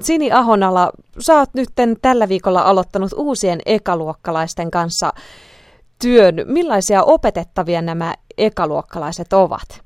Sini Ahonala, sä oot nyt tällä viikolla aloittanut uusien ekaluokkalaisten kanssa työn. Millaisia opetettavia nämä ekaluokkalaiset ovat?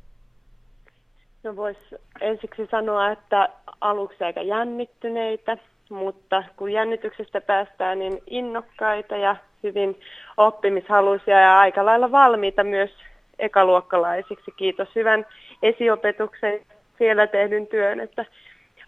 No voisi ensiksi sanoa, että aluksi aika jännittyneitä, mutta kun jännityksestä päästään, niin innokkaita ja hyvin oppimishaluisia ja aika lailla valmiita myös ekaluokkalaisiksi. Kiitos hyvän esiopetuksen siellä tehdyn työn, että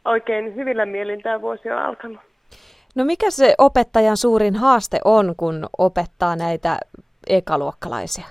oikein hyvillä mielin tämä vuosi on alkanut. No mikä se opettajan suurin haaste on, kun opettaa näitä ekaluokkalaisia?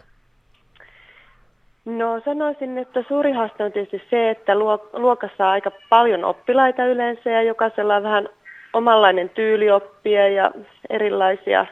No sanoisin, että suuri haaste on tietysti se, että luokassa on aika paljon oppilaita yleensä ja jokaisella on vähän omanlainen tyyli oppia ja erilaisia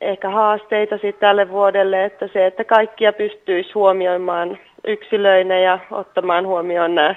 ehkä haasteita sitten tälle vuodelle, että se, että kaikkia pystyisi huomioimaan yksilöinä ja ottamaan huomioon nämä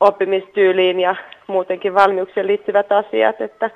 oppimistyyliin ja muutenkin valmiuksien liittyvät asiat, että,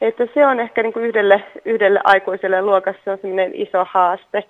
että se on ehkä niin kuin yhdelle, yhdelle aikuiselle luokassa on iso haaste.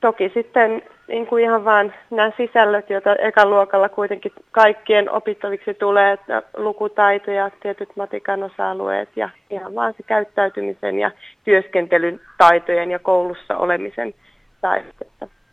Toki sitten niin kuin ihan vaan nämä sisällöt, joita ekan luokalla kuitenkin kaikkien opittaviksi tulee, että lukutaito ja tietyt matikan osa-alueet ja ihan vaan se käyttäytymisen ja työskentelyn taitojen ja koulussa olemisen taidot.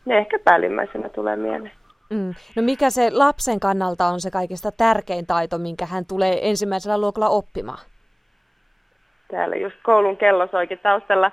Ne ehkä päällimmäisenä tulee mieleen. Mm. No mikä se lapsen kannalta on se kaikista tärkein taito, minkä hän tulee ensimmäisellä luokalla oppimaan? Täällä just koulun kello soikin taustalla.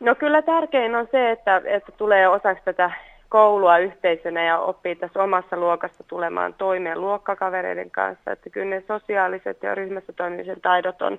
No kyllä tärkein on se, että, että tulee osaksi tätä koulua yhteisönä ja oppii tässä omassa luokassa tulemaan toimeen luokkakavereiden kanssa. Että kyllä ne sosiaaliset ja ryhmässä toimimisen taidot on,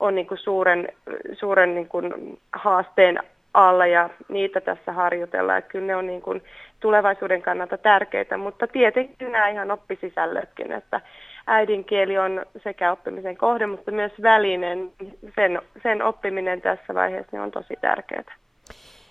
on niin kuin suuren, suuren niin kuin haasteen alla ja niitä tässä harjoitellaan. Että kyllä ne on niin kuin tulevaisuuden kannalta tärkeitä, mutta tietenkin nämä ihan oppisisällötkin, että äidinkieli on sekä oppimisen kohde, mutta myös välinen. Sen, sen oppiminen tässä vaiheessa niin on tosi tärkeää.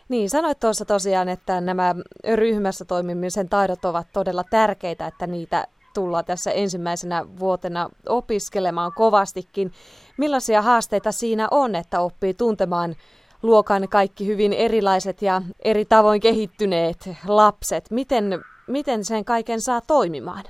Niin, sanoit tuossa tosiaan, että nämä ryhmässä toimimisen taidot ovat todella tärkeitä, että niitä tullaan tässä ensimmäisenä vuotena opiskelemaan kovastikin. Millaisia haasteita siinä on, että oppii tuntemaan luokan kaikki hyvin erilaiset ja eri tavoin kehittyneet lapset? Miten, miten sen kaiken saa toimimaan?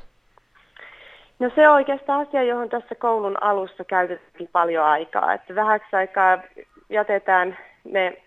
No se on oikeastaan asia, johon tässä koulun alussa käytetään paljon aikaa. Että vähäksi aikaa jätetään ne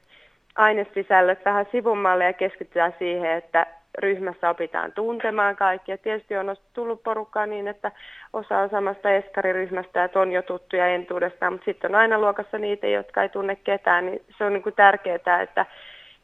ainesisällöt vähän sivummalle ja keskitytään siihen, että ryhmässä opitaan tuntemaan kaikkia. Tietysti on tullut porukkaa niin, että osa on samasta eskariryhmästä ja on jo tuttuja entuudestaan, mutta sitten on aina luokassa niitä, jotka ei tunne ketään, niin se on niin kuin tärkeää, että,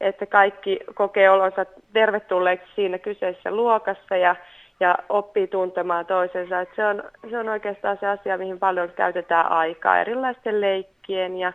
että kaikki kokee olonsa tervetulleeksi siinä kyseisessä luokassa ja, ja oppii tuntemaan toisensa. Että se, on, se on oikeastaan se asia, mihin paljon käytetään aikaa erilaisten leikkien ja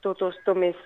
tutustumis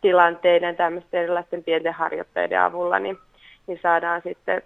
tilanteiden, tämmöisten erilaisten pienten harjoitteiden avulla, niin, niin saadaan sitten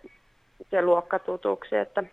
se luokka tutuksi. Että,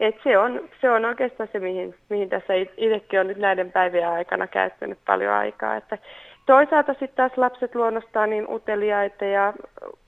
et se, on, se on oikeastaan se, mihin, mihin tässä itsekin on nyt näiden päivien aikana käyttänyt paljon aikaa. Että toisaalta sitten taas lapset luonnostaan niin uteliaita ja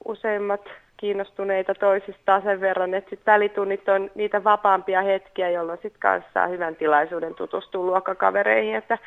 useimmat kiinnostuneita toisistaan sen verran, että sit välitunnit on niitä vapaampia hetkiä, jolloin sitten kanssa saa hyvän tilaisuuden tutustua luokkakavereihin, että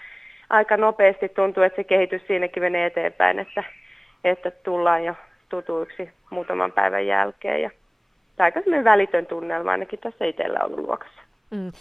aika nopeasti tuntuu, että se kehitys siinäkin menee eteenpäin, että, että tullaan jo tutuiksi muutaman päivän jälkeen. Ja, tämä aika välitön tunnelma ainakin tässä itsellä ollut luokassa. Mm.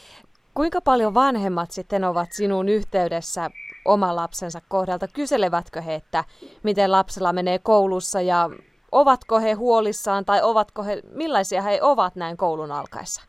Kuinka paljon vanhemmat sitten ovat sinun yhteydessä oma lapsensa kohdalta? Kyselevätkö he, että miten lapsella menee koulussa ja ovatko he huolissaan tai ovatko he, millaisia he ovat näin koulun alkaessa?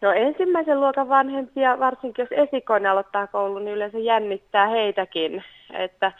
No ensimmäisen luokan vanhempia, varsinkin jos esikoinen aloittaa koulun, niin yleensä jännittää heitäkin, että,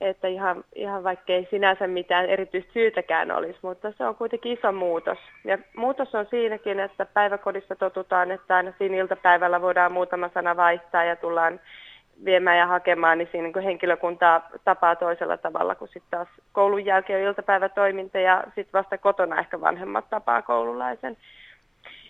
että ihan, ihan vaikkei sinänsä mitään erityistä syytäkään olisi, mutta se on kuitenkin iso muutos. Ja muutos on siinäkin, että päiväkodissa totutaan, että aina siinä iltapäivällä voidaan muutama sana vaihtaa ja tullaan viemään ja hakemaan, niin siinä niin henkilökuntaa tapaa toisella tavalla kuin sitten taas koulun jälkeen on iltapäivätoiminta ja sitten vasta kotona ehkä vanhemmat tapaa koululaisen.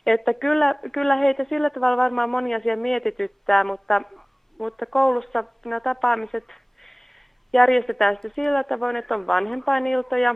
Että kyllä, kyllä heitä sillä tavalla varmaan moni asia mietityttää, mutta, mutta koulussa nämä tapaamiset järjestetään sitten sillä tavoin, että on vanhempainiltoja.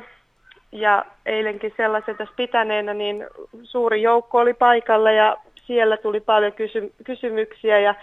Ja eilenkin sellaisen tässä pitäneenä, niin suuri joukko oli paikalla ja siellä tuli paljon kysy- kysymyksiä ja,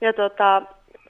ja tota,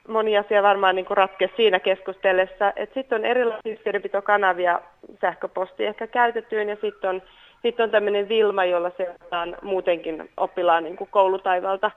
moni asia varmaan niin ratkesi siinä keskustellessa. Sitten on erilaisia yhteydenpitokanavia sähköposti ehkä käytettyyn ja sitten on sitten on tämmöinen Vilma, jolla seurataan muutenkin oppilaan niin kuin koulutaivalta,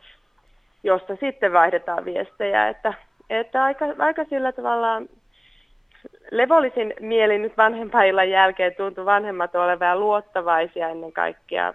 josta sitten vaihdetaan viestejä. Että, että aika, aika sillä tavalla levollisin mieli nyt vanhempaillan jälkeen tuntui vanhemmat olevan luottavaisia ennen kaikkea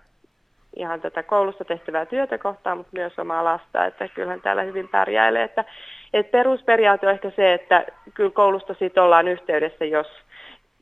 ihan tätä koulussa tehtävää työtä kohtaan, mutta myös omaa lasta, että kyllähän täällä hyvin pärjäilee. Että, että perusperiaate on ehkä se, että kyllä koulusta siitä ollaan yhteydessä, jos,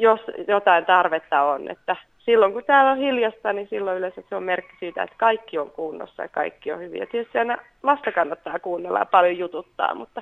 jos jotain tarvetta on. Että silloin kun täällä on hiljasta, niin silloin yleensä se on merkki siitä, että kaikki on kunnossa ja kaikki on hyviä. Tietysti aina lasta kannattaa kuunnella ja paljon jututtaa, mutta,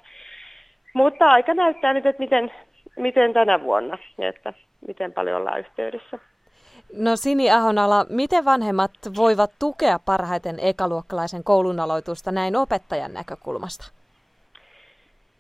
mutta aika näyttää nyt, että miten, miten tänä vuonna, että miten paljon ollaan yhteydessä. No Sini Ahonala, miten vanhemmat voivat tukea parhaiten ekaluokkalaisen koulun aloitusta näin opettajan näkökulmasta?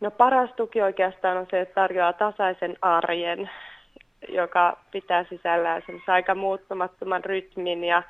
No paras tuki oikeastaan on se, että tarjoaa tasaisen arjen, joka pitää sisällään aika muuttumattoman rytmin ja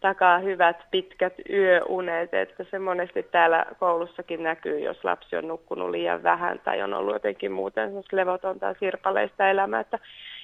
takaa hyvät pitkät yöunet, että se monesti täällä koulussakin näkyy, jos lapsi on nukkunut liian vähän tai on ollut jotenkin muuten levotonta ja sirpaleista elämää, että,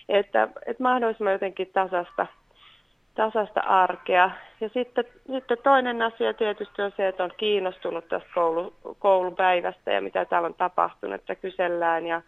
että, että mahdollisimman jotenkin tasasta tasasta arkea. Ja sitten, sitten toinen asia tietysti on se, että on kiinnostunut tästä koulu, koulupäivästä ja mitä täällä on tapahtunut, että kysellään ja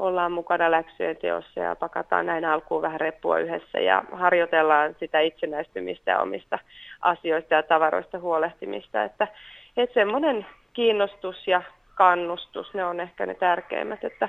ollaan mukana läksyjen teossa ja pakataan näin alkuun vähän reppua yhdessä ja harjoitellaan sitä itsenäistymistä ja omista asioista ja tavaroista huolehtimista. Että, että semmoinen kiinnostus ja kannustus, ne on ehkä ne tärkeimmät, että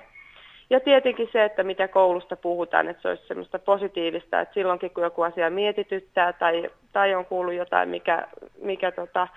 ja tietenkin se, että mitä koulusta puhutaan, että se olisi semmoista positiivista, että silloinkin kun joku asia mietityttää tai, tai on kuullut jotain, mikä, mikä tota,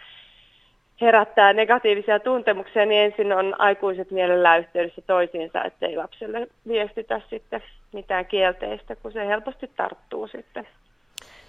herättää negatiivisia tuntemuksia, niin ensin on aikuiset mielellään yhteydessä toisiinsa, ettei lapselle viestitä sitten mitään kielteistä, kun se helposti tarttuu sitten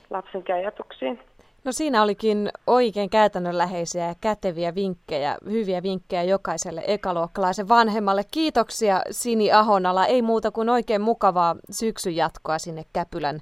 lapsen ajatuksiin. No siinä olikin oikein käytännönläheisiä ja käteviä vinkkejä, hyviä vinkkejä jokaiselle ekaluokkalaisen vanhemmalle. Kiitoksia Sini Ahonala. Ei muuta kuin oikein mukavaa syksyn jatkoa sinne Käpylän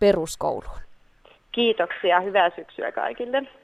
peruskouluun. Kiitoksia. Hyvää syksyä kaikille.